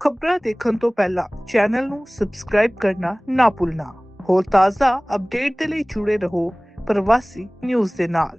ਖਬਰਾਂ ਦੇਖਣ ਤੋਂ ਪਹਿਲਾਂ ਚੈਨਲ ਨੂੰ ਸਬਸਕ੍ਰਾਈਬ ਕਰਨਾ ਨਾ ਭੁੱਲਣਾ। ਹੋਰ ਤਾਜ਼ਾ ਅਪਡੇਟ ਦੇ ਲਈ ਜੁੜੇ ਰਹੋ ਪ੍ਰਵਾਸੀ ਨਿਊਜ਼ ਦੇ ਨਾਲ।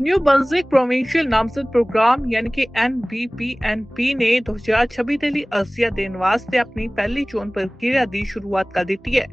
ਨਿਊ ਬਨਜ਼ਿਕ ਪ੍ਰੋਵਿੰਸ਼ੀਅਲ ਨਾਮਜ਼ਦ ਪ੍ਰੋਗਰਾਮ ਯਾਨੀ ਕਿ NBPNP ਨੇ 2026 ਦੇ ਲਈ ਅਰਜ਼ੀਆਂ ਦੇਣ ਵਾਸਤੇ ਆਪਣੀ ਪਹਿਲੀ ਚੋਣ ਪ੍ਰਕਿਰਿਆ ਦੀ ਸ਼ੁਰੂਆਤ ਕਰ ਦਿੱਤੀ ਹੈ।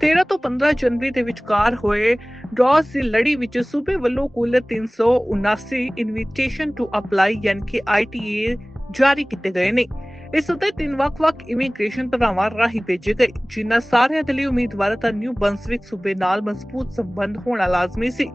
13 ਤੋਂ 15 ਜਨਵਰੀ ਦੇ ਵਿਚਕਾਰ ਹੋਏ ਡਰਾਸ ਦੀ ਲੜੀ ਵਿੱਚ ਸੂਬੇ ਵੱਲੋਂ ਕੁੱਲ 379 ਇਨਵੀਟੇਸ਼ਨ ਟੂ ਅਪਲਾਈ ਯਾਨੀ ਕਿ ITA ਜਾਰੀ ਕੀਤੇ ਗਏ ਨੇ। ਇਸ ਉੱਤੇ ਤਿੰਨ ਵੱਖ-ਵੱਖ ਇਮੀਗ੍ਰੇਸ਼ਨ ਧਰਾਵਾਂ ਰਾਹੀਂ ਭੇਜੇ ਗਏ, ਜਿਨ੍ਹਾਂ ਸਾਰਿਆਂ ਦੇ ਲਈ ਉਮੀਦਵਾਰਾਂ ਦਾ ਨਿਊ ਬਨਸਵਿਕ ਸੂਬੇ ਨਾਲ ਮਜ਼ਬੂਤ ਸੰਬੰਧ ਹੋਣਾ ਲਾਜ਼ਮੀ ਸੀ।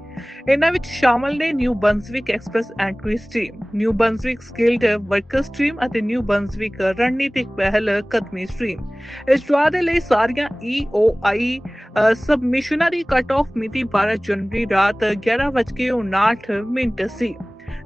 ਇਹਨਾਂ ਵਿੱਚ ਸ਼ਾਮਲ ਨੇ New Brunswick express entry stream New Brunswick skilled worker stream ਅਤੇ ਨਿਊ ਬਨਸਵਿਕ ਰਣਨੀਤਿਕ ਪਹਿਲ ਕਦਮੀ ਸਟ੍ਰੀਮ ਇਸ ਜਵਾਬ ਦੇ ਲਈ ਸਾਰੀਆਂ E EOI ਸਬਮਿਸ਼ਨਾਂ ਦੀ ਕਟ ਆਫ ਮਿਤੀ 12 ਜਨਵਰੀ ਰਾਤ 11:59 ਮਿੰਟ ਸੀ।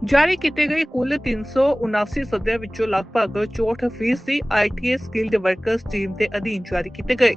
ਜਾਰੀ ਕੀਤੇ ਗਏ ਕੁੱਲ 379 ਸੱਦਿਆਂ ਵਿੱਚੋਂ ਲਗਭਗ 64% ਸੀ ਆਈਟੀਏ ਸਕਿਲਡ ਵਰਕਰ ਸਟ੍ਰੀਮ ਦੇ ਅਧੀਨ ਜਾਰੀ ਕੀਤੇ ਗਏ।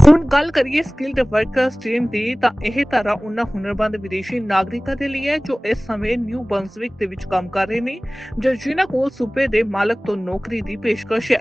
ਹੁਣ ਗੱਲ ਕਰੀਏ ਸਕਿਲਡ ਵਰਕਰ ਟੀਮ ਦੀ, ਤਾਂ ਇਹ ਧਾਰਾ ਉਹਨਾਂ ਹੁਨਰਬੰਦ ਵਿਦੇਸ਼ੀ ਨਾਗਰਿਕਾਂ ਦੇ ਲਈ ਹੈ, ਜੋ ਇਸ ਸਮੇਂ ਨਿਊ ਬਨਸਵਿਕ ਦੇ ਵਿੱਚ ਕੰਮ ਕਰ ਰਹੇ ਨੇ, ਜਾਂ ਜਿਨ੍ਹਾਂ ਕੋਲ ਸੂਬੇ ਦੇ ਮਾਲਕ ਤੋਂ ਨੌਕਰੀ ਦੀ ਪੇਸ਼ਕਸ਼ ਹੈ।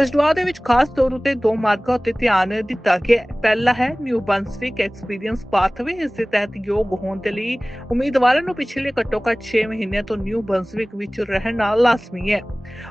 ਇਸ ਦੁਆ ਦੇ ਵਿੱਚ ਖਾਸ ਤੌਰ ਉਤੇ ਦੋ ਮਾਰਗਾਂ ਉੱਤੇ ਧਿਆਨ ਦਿੱਤਾ ਗਿਆ ਪਹਿਲਾ ਹੈ ਨਿਊ ਬਨਸਵਿਕ ਐਕਸਪੀਰੀਅੰਸ ਪਾਥਵੇ ਇਸ ਦੇ ਤਹਿਤ ਯੋਗ ਹੋਣ ਦੇ ਲਈ ਉਮੀਦਵਾਰਾਂ ਨੂੰ ਪਿਛਲੇ ਘੱਟੋ ਘੱਟ 6 ਮਹੀਨਿਆਂ ਤੋਂ ਨਿਊ ਬਨਸਵਿਕ ਵਿੱਚ ਰਹਿਣਾ ਲਾਜ਼ਮੀ ਹੈ।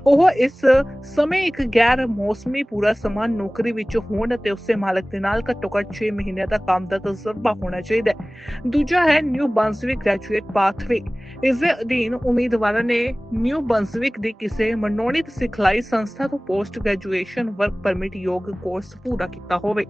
ਉਹ ਇਸ ਸਮੇਂ ਇੱਕ ਗੈਰ ਮੌਸਮੀ ਪੂਰਾ ਸਮਾਂ ਨੌਕਰੀ ਵਿੱਚ ਹੋਣ ਅਤੇ ਉਸੇ ਮਾਲਕ ਦੇ ਨਾਲ ਘੱਟੋ ਘੱਟ 6 ਮਹੀਨਿਆਂ ਦਾ ਕੰਮ ਦਾ ਤਜਰਬਾ ਹੋਣਾ ਚਾਹੀਦਾ ਹੈ। ਦੂਜਾ ਹੈ ਨਿਊ ਬਨਸਵਿਕ ਗ੍ਰੈਜੂਏਟ ਪਾਥਵੇ ਇਸ ਦੇ ਅਧੀਨ ਉਮੀਦਵਾਰਾਂ ਨੇ ਨਿਊ ਬਨਸਵਿਕ ਦੀ ਕਿਸੇ ਮਨੋਨੀਤ ਸਿਖਲਾਈ ਸੰਸਥਾ ਤੋਂ ਪੋਸਟ ਗ੍ਰੈਜੂਏਸ਼ਨ ਵਰਕ ਪਰਮਿਟ ਯੋਗ ਕੋਰਸ ਪੂਰਾ ਕੀਤਾ ਹੋਵੇ।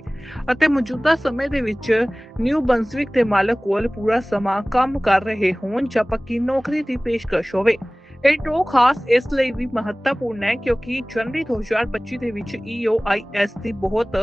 ਅਤੇ ਮੌਜੂਦਾ ਸਮੇਂ ਦੇ ਵਿੱਚ ਨਿਊ ਬਨਸਵਿਕ ਦੇ ਮਾਲਕ ਕੋਲ ਪੂਰਾ ਸਮਾਂ ਕੰਮ ਕਰ ਰਹੇ ਹੋਣ ਜਾਂ ਪੱਕੀ ਨੌਕਰੀ ਦੀ ਪੇਸ਼ਕਸ਼ ਹੋਵੇ। ਇਹ ਟੋ ਖਾਸ ਇਸ ਲਈ ਵੀ ਮਹੱਤਵਪੂਰਨ ਹੈ ਕਿਉਂਕਿ ਜਨਵਰੀ 2025 ਦੇ ਵਿੱਚ EOIS ਦੀ ਬਹੁਤ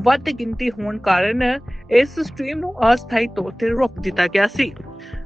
ਵੱਧ ਗਿਣਤੀ ਹੋਣ ਕਾਰਨ ਇਸ ਸਟ੍ਰੀਮ ਨੂੰ ਅਸਥਾਈ ਤੌਰ ਤੇ ਰੋਕ ਦਿੱਤਾ ਗਿਆ ਸੀ।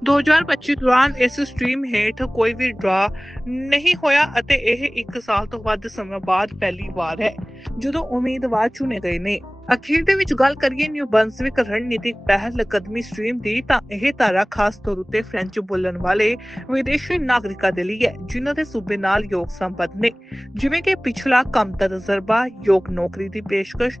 2025 ਦੌਰਾਨ ਇਸ ਸਟ੍ਰੀਮ ਹੇਠ ਕੋਈ ਵੀ ਡਰਾ ਨਹੀਂ ਹੋਇਆ ਅਤੇ ਇਹ 1 ਸਾਲ ਤੋਂ ਵੱਧ ਸਮਾਂ ਬਾਅਦ ਪਹਿਲੀ ਵਾਰ ਹੈ, ਜਦੋਂ ਉਮੀਦਵਾਰ ਚੁਣੇ ਗਏ ਨੇ। ਅਖੀਰ ਦੇ ਵਿੱਚ ਗੱਲ ਕਰੀਏ ਨਿਊ ਬਨਸਵਿਕ ਰਣਨੀਤਿਕ ਪਹਿਲ ਕਦਮੀ ਸਟ੍ਰੀਮ ਦੀ, ਤਾਂ ਇਹ ਧਾਰਾ ਖਾਸ ਤੌਰ ਉਤੇ ਫ੍ਰੈਂਚ ਬੋਲਣ ਵਾਲੇ ਵਿਦੇਸ਼ੀ ਨਾਗਰਿਕਾਂ ਦੇ ਲਈ ਹੈ, ਜਿਨ੍ਹਾਂ ਦੇ ਸੂਬੇ ਨਾਲ ਯੋਗ ਸੰਬੰਧ ਨੇ। ਜਿਵੇਂ ਕਿ ਪਿਛਲਾ ਕੰਮ ਦਾ ਤਜਰਬਾ, ਯੋਗ ਨੌਕਰੀ ਦੀ ਪੇਸ਼ਕਸ਼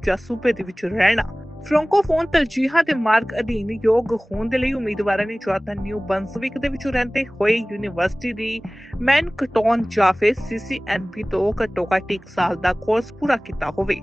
ਜਾਂ ਸੂਬੇ ਦੇ ਵਿੱਚ ਰਹਿਣਾ। ਫ੍ਰੈਂਕੋਫੋਨ ਤਰਜੀਹਾਂ ਦੇ ਮਾਰਗ ਅਧੀਨ ਯੋਗ ਹੋਣ ਦੇ ਲਈ ਉਮੀਦਵਾਰਾਂ ਨੇ ਜਾਂ ਨਿਊ ਬਨਸਵਿਕ ਦੇ ਵਿੱਚ ਰਹਿੰਦੇ ਹੋਏ ਯੂਨੀਵਰਸਿਟੀ ਦੀ ਮੈਨ ਕਟੌਨ ਜਾਂ ਫਿਰ ਸੀਸੀਐਨਬੀ ਤੋਂ ਘੱਟੋ ਘੱਟ ਇੱਕ ਸਾਲ ਦਾ ਕੋਰਸ ਪੂਰਾ ਕੀਤਾ ਹੋਵੇ,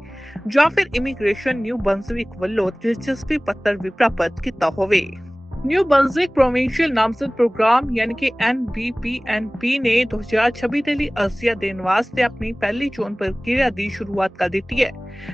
ਜਾਂ ਫਿਰ ਇਮੀਗ੍ਰੇਸ਼ਨ ਨਿਊ ਬੰਸਵਿਕ ਵੱਲੋਂ ਦਿਲਚਸਪੀ ਪੱਤਰ ਵੀ ਪ੍ਰਾਪਤ ਕੀਤਾ ਹੋਵੇ। ਨਿਊ ਬਨਜ਼ਿਕ ਪ੍ਰੋਵਿੰਸ਼ੀਅਲ ਨਾਮਜ਼ਦ ਪ੍ਰੋਗਰਾਮ ਯਾਨੀ ਕਿ NBPNP ਨੇ 2026 ਦੇ ਲਈ ਅਰਜ਼ੀਆਂ ਦੇਣ ਵਾਸਤੇ ਆਪਣੀ ਪਹਿਲੀ ਚੋਣ ਪ੍ਰਕਿਰਿਆ ਦੀ ਸ਼ੁਰੂਆਤ ਕਰ ਦਿੱਤੀ ਹੈ।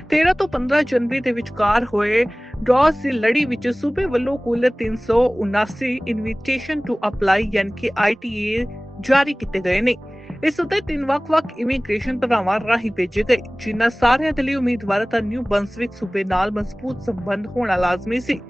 13 ਤੋਂ 15 ਜਨਵਰੀ ਦੇ ਵਿਚਕਾਰ ਹੋਏ ਡਰਾਸ ਦੀ ਲੜੀ ਵਿੱਚ ਸੂਬੇ ਵੱਲੋਂ ਕੁੱਲ 379 ਇਨਵੀਟੇਸ਼ਨ ਟੂ ਅਪਲਾਈ ਯਾਨੀ ਕਿ ITA ਜਾਰੀ ਕੀਤੇ ਗਏ ਨੇ। ਇਸ ਉੱਤੇ ਤਿੰਨ ਵੱਖ-ਵੱਖ ਇਮੀਗ੍ਰੇਸ਼ਨ ਧਰਾਵਾਂ ਰਾਹੀਂ ਭੇਜੇ ਗਏ, ਜਿਨ੍ਹਾਂ ਸਾਰਿਆਂ ਦੇ ਲਈ ਉਮੀਦਵਾਰਾਂ ਦਾ ਨਿਊ ਬਨਸਵਿਕ ਸੂਬੇ ਨਾਲ ਮਜ਼ਬੂਤ ਸੰਬੰਧ ਹੋਣਾ ਲਾਜ਼ਮੀ ਸੀ।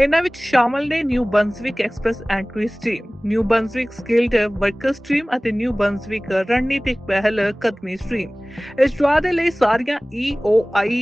ਇਹਨਾਂ ਵਿੱਚ ਸ਼ਾਮਲ ਨੇ New Brunswick express entry stream New Brunswick skilled worker stream ਅਤੇ ਨਿਊ ਬਨਸਵਿਕ ਰਣਨੀਤਿਕ ਪਹਿਲ ਕਦਮੀ ਸਟ੍ਰੀਮ ਇਸ ਜਵਾਬ ਦੇ ਲਈ ਸਾਰੀਆਂ EOI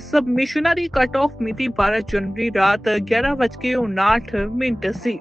ਸਬਮਿਸ਼ਨਾਂ ਕਟ ਆਫ ਮਿਤੀ 12 ਜਨਵਰੀ ਰਾਤ 11:59 ਮਿੰਟ ਸੀ।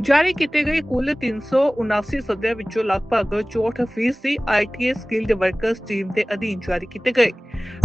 ਜਾਰੀ ਕੀਤੇ ਗਏ ਕੁੱਲ 379 ਸੱਦਿਆਂ ਵਿੱਚੋਂ ਲਗਭਗ 64% ਸੀ ਆਈਟੀਏ ਸਕਿਲਡ ਵਰਕਰਸ ਟੀਮ ਦੇ ਅਧੀਨ ਜਾਰੀ ਕੀਤੇ ਗਏ।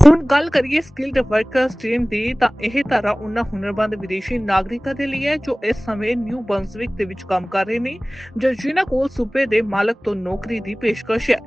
ਹੁਣ ਗੱਲ ਕਰੀਏ ਸਕਿਲਡ ਵਰਕਰ ਸਟ੍ਰੀਮ ਦੀ, ਤਾਂ ਇਹ ਧਾਰਾ ਉਹਨਾਂ ਹੁਨਰਮੰਦ ਵਿਦੇਸ਼ੀ ਨਾਗਰਿਕਾਂ ਦੇ ਲਈ ਹੈ, ਜੋ ਇਸ ਸਮੇਂ ਨਿਊ ਬਨਸਵਿਕ ਦੇ ਵਿੱਚ ਕੰਮ ਕਰ ਰਹੇ ਨੇ, ਜਾਂ ਜਿਨ੍ਹਾਂ ਕੋਲ ਸੂਬੇ ਦੇ ਮਾਲਕ ਤੋਂ ਨੌਕਰੀ ਦੀ ਪੇਸ਼ਕਸ਼ ਹੈ।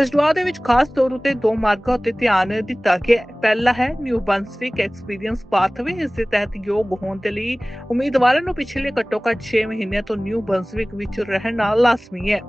ਇਸ ਦੁਆ ਦੇ ਵਿੱਚ ਖਾਸ ਤੌਰ ਉਤੇ ਦੋ ਮਾਰਗਾਂ ਉੱਤੇ ਧਿਆਨ ਦਿੱਤਾ ਗਿਆ ਹੈ। ਪਹਿਲਾ ਹੈ ਨਿਊ ਬਨਸਵਿਕ ਐਕਸਪੀਰੀਅੰਸ ਪਾਥਵੇ ਇਸ ਦੇ ਤਹਿਤ ਯੋਗ ਹੋਣ ਦੇ ਲਈ ਉਮੀਦਵਾਰਾਂ ਨੂੰ ਪਿਛਲੇ ਘੱਟੋ ਘੱਟ 6 ਮਹੀਨਿਆਂ ਤੋਂ ਨਿਊ ਬਰਨਸਵਿਕ ਵਿੱਚ ਰਹਿਣਾ ਲਾਜ਼ਮੀ ਹੈ।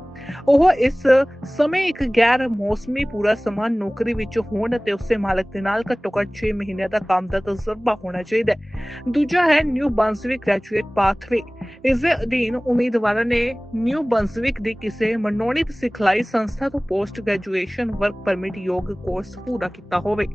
ਉਹ ਇਸ ਸਮੇਂ ਇੱਕ ਗੈਰ ਮੌਸਮੀ ਪੂਰਾ ਸਮਾਂ ਨੌਕਰੀ ਵਿੱਚ ਹੋਣ ਅਤੇ ਉਸੇ ਮਾਲਕ ਦੇ ਨਾਲ ਘੱਟੋ ਘੱਟ 6 ਮਹੀਨਿਆਂ ਦਾ ਕੰਮ ਦਾ ਤਜਰਬਾ ਹੋਣਾ ਚਾਹੀਦਾ ਹੈ। ਦੂਜਾ ਹੈ ਨਿਊ ਬਨਸਵਿਕ ਗ੍ਰੈਜੂਏਟ ਪਾਥਵੇ। ਇਸ ਦੇ ਅਧੀਨ ਉਮੀਦਵਾਰਾਂ ਨੇ ਨਿਊ ਬਨਸਵਿਕ ਦੀ ਕਿਸੇ ਮਨੋਨੀਤ ਸਿਖਲਾਈ ਸੰਸਥਾ ਤੋਂ ਪੋਸਟ ਗ੍ਰੈਜੂਏਸ਼ਨ ਵਰਕ ਪਰਮਿਟ ਯੋਗ ਕੋਰਸ ਪੂਰਾ ਕੀਤਾ ਹੋਵੇ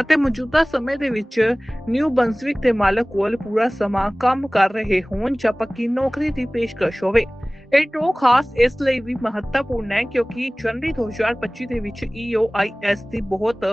ਅਤੇ ਮੌਜੂਦਾ ਸਮੇਂ ਦੇ ਵਿੱਚ ਨਿਊ ਬਨਸਵਿਕ ਦੇ ਮਾਲਕ ਕੋਲ ਪੂਰਾ ਸਮਾਂ ਕੰਮ ਕਰ ਰਹੇ ਹੋਣ ਜਾਂ ਪੱਕੀ ਨੌਕਰੀ ਦੀ ਪੇਸ਼ਕਸ਼ ਹੋਵੇ। ਇਹ ਟੋ ਖਾਸ ਇਸ ਲਈ ਵੀ ਮਹੱਤਵਪੂਰਨ ਹੈ ਕਿਉਂਕਿ ਜਨਵਰੀ 2025 ਦੇ ਵਿੱਚ EOIS ਦੀ ਬਹੁਤ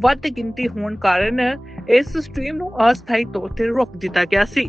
ਵੱਧ ਗਿਣਤੀ ਹੋਣ ਕਾਰਨ ਇਸ ਸਟ੍ਰੀਮ ਨੂੰ ਅਸਥਾਈ ਤੌਰ ਤੇ ਰੋਕ ਦਿੱਤਾ ਗਿਆ ਸੀ।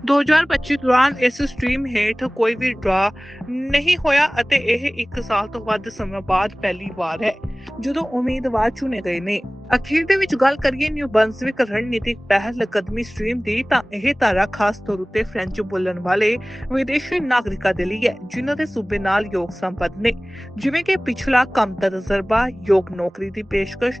2025 ਦੌਰਾਨ ਇਸ ਸਟ੍ਰੀਮ ਹੇਠ ਕੋਈ ਵੀ ਡਰਾ ਨਹੀਂ ਹੋਇਆ ਅਤੇ ਇਹ 1 ਸਾਲ ਤੋਂ ਵੱਧ ਸਮੇਂ ਬਾਅਦ ਪਹਿਲੀ ਵਾਰ ਹੈ। ਜਦੋਂ ਉਮੀਦਵਾਰ ਚੁਣੇ ਗਏ ਨੇ। ਅਖੀਰ ਦੇ ਵਿੱਚ ਗੱਲ ਕਰੀਏ ਨਿਊ ਬਨਸਵਿਕ ਰਣਨੀਤਿਕ ਪਹਿਲ ਕਦਮੀ ਸਟ੍ਰੀਮ ਦੀ, ਤਾਂ ਇਹ ਧਾਰਾ ਖਾਸ ਤੌਰ ਉਤੇ ਫ੍ਰੈਂਚ ਬੋਲਣ ਵਾਲੇ ਵਿਦੇਸ਼ੀ ਨਾਗਰਿਕਾਂ ਦੇ ਲਈ ਹੈ, ਜਿਨ੍ਹਾਂ ਦੇ ਸੂਬੇ ਨਾਲ ਯੋਗ ਸੰਬੰਧ ਨੇ। ਜਿਵੇਂ ਕਿ ਪਿਛਲਾ ਕੰਮ ਦਾ ਤਜਰਬਾ, ਯੋਗ ਨੌਕਰੀ ਦੀ ਪੇਸ਼ਕਸ਼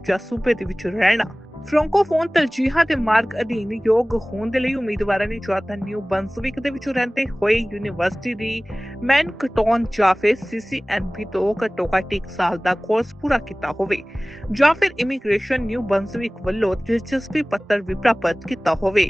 ਜਾਂ ਸੂਬੇ ਦੇ ਵਿੱਚ ਰਹਿਣਾ। ਫ੍ਰੈਂਕੋਫੋਨ ਤਰਜੀਹਾਂ ਦੇ ਮਾਰਗ ਅਧੀਨ ਯੋਗ ਹੋਣ ਦੇ ਲਈ ਉਮੀਦਵਾਰਾਂ ਨੇ ਜ਼ਿਆਦਾ ਨਿਊ ਬਨਸਵਿਕ ਦੇ ਵਿੱਚ ਰਹਿੰਦੇ ਹੋਏ ਯੂਨੀਵਰਸਿਟੀ ਦੀ ਮੈਨ ਕਟੌਨ ਜਾਂ ਫਿਰ ਸੀਸੀਐਨਬੀ ਤੋਂ ਘੱਟੋ ਘੱਟ ਇੱਕ ਸਾਲ ਦਾ ਕੋਰਸ ਪੂਰਾ ਕੀਤਾ ਹੋਵੇ, ਜਾਂ ਫਿਰ ਇਮੀਗ੍ਰੇਸ਼ਨ ਨਿਊ ਬੰਸਵਿਕ ਵੱਲੋਂ ਦਿਲਚਸਪੀ ਪੱਤਰ ਵੀ ਪ੍ਰਾਪਤ ਕੀਤਾ ਹੋਵੇ।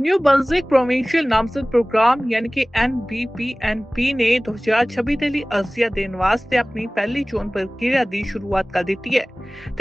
ਨਿਊ ਬਨਜ਼ਿਕ ਪ੍ਰੋਵਿੰਸ਼ੀਅਲ ਨਾਮਜ਼ਦ ਪ੍ਰੋਗਰਾਮ ਯਾਨੀ ਕਿ NBPNP ਨੇ 2026 ਦੇ ਲਈ ਅਰਜ਼ੀਆਂ ਦੇਣ ਵਾਸਤੇ ਆਪਣੀ ਪਹਿਲੀ ਚੋਣ ਪ੍ਰਕਿਰਿਆ ਦੀ ਸ਼ੁਰੂਆਤ ਕਰ ਦਿੱਤੀ ਹੈ।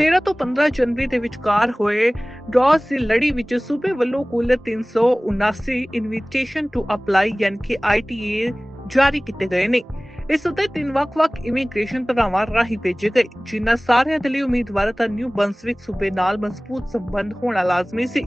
13 ਤੋਂ 15 ਜਨਵਰੀ ਦੇ ਵਿਚਕਾਰ ਹੋਏ ਡਰਾਸ ਦੀ ਲੜੀ ਵਿੱਚ ਸੂਬੇ ਵੱਲੋਂ ਕੁੱਲ 379 ਇਨਵੀਟੇਸ਼ਨ ਟੂ ਅਪਲਾਈ ਯਾਨੀ ਕਿ ITA ਜਾਰੀ ਕੀਤੇ ਗਏ ਨੇ। ਇਸ ਉੱਤੇ ਤਿੰਨ ਵੱਖ-ਵੱਖ ਇਮੀਗ੍ਰੇਸ਼ਨ ਧਰਾਵਾਂ ਰਾਹੀਂ ਭੇਜੇ ਗਏ, ਜਿਨ੍ਹਾਂ ਸਾਰਿਆਂ ਦੇ ਲਈ ਉਮੀਦਵਾਰਾਂ ਦਾ ਨਿਊ ਬਨਸਵਿਕ ਸੂਬੇ ਨਾਲ ਮਜ਼ਬੂਤ ਸੰਬੰਧ ਹੋਣਾ ਲਾਜ਼ਮੀ ਸੀ।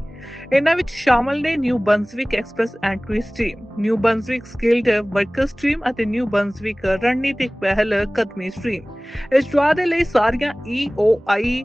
ਇਹਨਾਂ ਵਿੱਚ ਸ਼ਾਮਲ ਨੇ New Brunswick express entry stream New Brunswick skilled worker stream ਅਤੇ ਨਿਊ ਬਨਸਵਿਕ ਰਣਨੀਤਿਕ ਪਹਿਲ ਕਦਮੀ ਸਟ੍ਰੀਮ ਇਸ ਡਰਾ ਦੇ ਲਈ ਸਾਰੀਆਂ EOI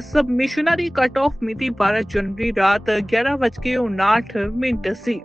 ਸਬਮਿਸ਼ਨਾਂ ਕਟ ਆਫ ਮਿਤੀ 12 ਜਨਵਰੀ ਰਾਤ 11:59 ਮਿੰਟ ਸੀ।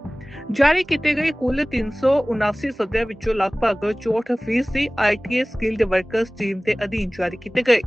ਜਾਰੀ ਕੀਤੇ ਗਏ ਕੁੱਲ 379 ਸੱਦਿਆਂ ਵਿੱਚੋਂ ਲਗਭਗ 64% ਦੀ ITA ਸਕਿਲਡ ਵਰਕਰ ਸਟ੍ਰੀਮ ਦੇ ਅਧੀਨ ਜਾਰੀ ਕੀਤੇ ਗਏ।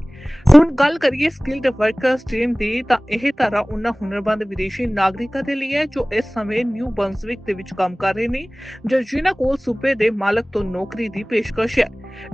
ਹੁਣ ਗੱਲ ਕਰੀਏ ਸਕਿਲਡ ਵਰਕਰ ਸਟ੍ਰੀਮ ਦੀ, ਤਾਂ ਇਹ ਧਾਰਾ ਉਹਨਾਂ ਹੁਨਰਮੰਦ ਵਿਦੇਸ਼ੀ ਨਾਗਰਿਕਾਂ ਦੇ ਲਈ ਹੈ ਜੋ ਇਸ ਸਮੇਂ ਨਿਊ ਬਨਸਵਿਕ ਦੇ ਵਿੱਚ ਕੰਮ ਕਰ ਰਹੇ ਨੇ, ਜਾਂ ਜਿਨ੍ਹਾਂ ਕੋਲ ਸੂਬੇ ਦੇ ਮਾਲਕ ਤੋਂ ਨੌਕਰੀ ਦੀ ਪੇਸ਼ਕਸ਼ ਹੈ।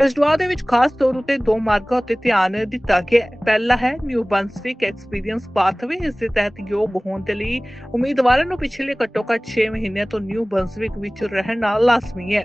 ਇਸ ਦੁਆ ਦੇ ਵਿੱਚ ਖਾਸ ਤੌਰ ਉਤੇ ਦੋ ਮਾਰਗਾਂ ਉੱਤੇ ਧਿਆਨ ਦਿੱਤਾ ਗਿਆ ਹੈ। ਪਹਿਲਾ ਹੈ ਨਿਊ ਬਨਸਵਿਕ ਐਕਸਪੀਰੀਅੰਸ ਪਾਥਵੇ, ਇਸ ਦੇ ਤਹਿਤ ਯੋਗ ਹੋਣ ਦੇ ਲਈ ਉਮੀਦਵਾਰਾਂ ਨੂੰ ਪਿਛਲੇ ਘੱਟੋ ਘੱਟ 6 ਮਹੀਨਿਆਂ ਤੋਂ ਨਿਊ ਬਨਸਵਿਕ ਵਿੱਚ ਰਹਿਣਾ ਲਾਜ਼ਮੀ ਹੈ।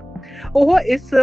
ਉਹ ਇਸ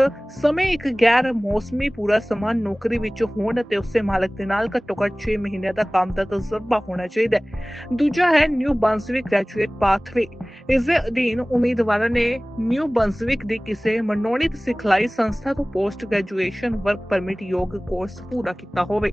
ਸਮੇਂ ਇੱਕ ਗੈਰ ਮੌਸਮੀ ਪੂਰਾ ਸਮਾਂ ਨੌਕਰੀ ਵਿੱਚ ਹੋਣ ਅਤੇ ਉਸੇ ਮਾਲਕ ਦੇ ਨਾਲ ਘੱਟੋ ਘੱਟ 6 ਮਹੀਨਿਆਂ ਦਾ ਕੰਮ ਦਾ ਤਜਰਬਾ ਹੋਣਾ ਚਾਹੀਦਾ ਹੈ। ਦੂਜਾ ਹੈ ਨਿਊ ਬਨਸਵਿਕ ਗ੍ਰੈਜੂਏਟ ਪਾਥਵੇ। ਇਸ ਦੇ ਅਧੀਨ ਉਮੀਦਵਾਰਾਂ ਨੇ ਨਿਊ ਬਨਸਵਿਕ ਦੀ ਕਿਸੇ ਮਨੋਨੀਤ ਸਿਖਲਾਈ ਸੰਸਥਾ ਤੋਂ ਪੋਸਟ ਗ੍ਰੈਜੂਏਸ਼ਨ ਵਰਕ ਪਰਮਿਟ ਯੋਗ ਕੋਰਸ ਪੂਰਾ ਕੀਤਾ ਹੋਵੇ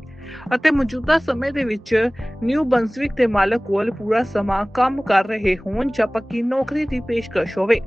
ਅਤੇ ਮੌਜੂਦਾ ਸਮੇਂ ਦੇ ਵਿੱਚ ਨਿਊ ਬੰਸਵਿਕ ਦੇ ਮਾਲਕ ਕੋਲ ਪੂਰਾ ਸਮਾਂ ਕੰਮ ਕਰ ਰਹੇ ਹੋਣ ਜਾਂ ਪੱਕੀ ਨੌਕਰੀ ਦੀ ਪੇਸ਼ ਪੇਸ਼ਕਸ਼ ਹੋਵੇ।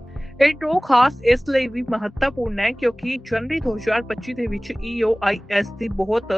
ਇਹ ਟੋ ਖਾਸ ਇਸ ਲਈ ਵੀ ਮਹੱਤਵਪੂਰਨ ਹੈ ਕਿਉਂਕਿ ਜਨਵਰੀ 2025 ਦੇ ਵਿੱਚ EOIS ਦੀ ਬਹੁਤ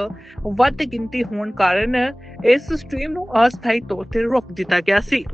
ਵੱਧ ਗਿਣਤੀ ਹੋਣ ਕਾਰਨ ਇਸ ਸਟ੍ਰੀਮ ਨੂੰ ਅਸਥਾਈ ਤੌਰ ਤੇ ਰੋਕ ਦਿੱਤਾ ਗਿਆ ਸੀ।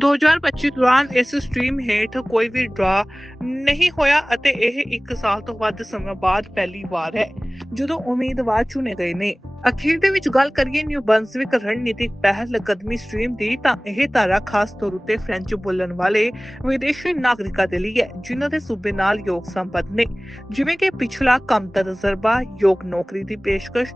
2025 ਦੌਰਾਨ ਇਸ ਸਟ੍ਰੀਮ ਹੇਠ ਕੋਈ ਵੀ ਡਰਾ ਨਹੀਂ ਹੋਇਆ ਅਤੇ ਇਹ 1 ਸਾਲ ਤੋਂ ਵੱਧ ਸਮੇਂ ਬਾਅਦ ਪਹਿਲੀ ਵਾਰ ਹੈ। ਜਦੋਂ ਉਮੀਦਵਾਰ ਚੁਣੇ ਗਏ ਨੇ। ਅਖੀਰ ਦੇ ਵਿੱਚ ਗੱਲ ਕਰੀਏ ਨਿਊ ਬਨਸਵਿਕ ਰਣਨੀਤਿਕ ਪਹਿਲ ਕਦਮੀ ਸਟ੍ਰੀਮ ਦੀ, ਤਾਂ ਇਹ ਧਾਰਾ ਖਾਸ ਤੌਰ ਉਤੇ ਫ੍ਰੈਂਚ ਬੋਲਣ ਵਾਲੇ ਵਿਦੇਸ਼ੀ ਨਾਗਰਿਕਾਂ ਦੇ ਲਈ ਹੈ, ਜਿਨ੍ਹਾਂ ਦੇ ਸੂਬੇ ਨਾਲ ਯੋਗ ਸੰਬੰਧ ਨੇ। ਜਿਵੇਂ ਕਿ ਪਿਛਲਾ ਕੰਮ ਦਾ ਤਜਰਬਾ, ਯੋਗ ਨੌਕਰੀ ਦੀ ਪੇਸ਼ਕਸ਼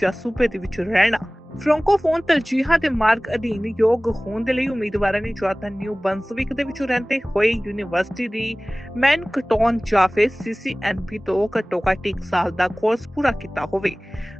ਜਾਂ ਸੂਬੇ ਦੇ ਵਿੱਚ ਰਹਿਣਾ। ਫ੍ਰੈਂਕੋਫੋਨ ਤਰਜੀਹਾਂ ਦੇ ਮਾਰਗ ਅਧੀਨ ਯੋਗ ਹੋਣ ਦੇ ਲਈ ਉਮੀਦਵਾਰਾਂ ਨੇ ਜ਼ਿਆਦਾ ਨਿਊ ਬਨਸਵਿਕ ਦੇ ਵਿੱਚ ਰਹਿੰਦੇ ਹੋਏ ਯੂਨੀਵਰਸਿਟੀ ਦੀ ਮੈਨ ਕਟੌਨ ਜਾਂ ਫਿਰ ਸੀਸੀਐਨਬੀ ਤੋਂ ਘੱਟੋ ਘੱਟ ਇੱਕ ਸਾਲ ਦਾ ਕੋਰਸ ਪੂਰਾ ਕੀਤਾ ਹੋਵੇ,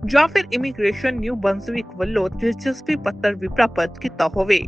ਜਾਂ ਫਿਰ ਇਮੀਗ੍ਰੇਸ਼ਨ ਨਿਊ ਬੰਸਵਿਕ ਵੱਲੋਂ ਦਿਲਚਸਪੀ ਪੱਤਰ ਵੀ ਪ੍ਰਾਪਤ ਕੀਤਾ ਹੋਵੇ।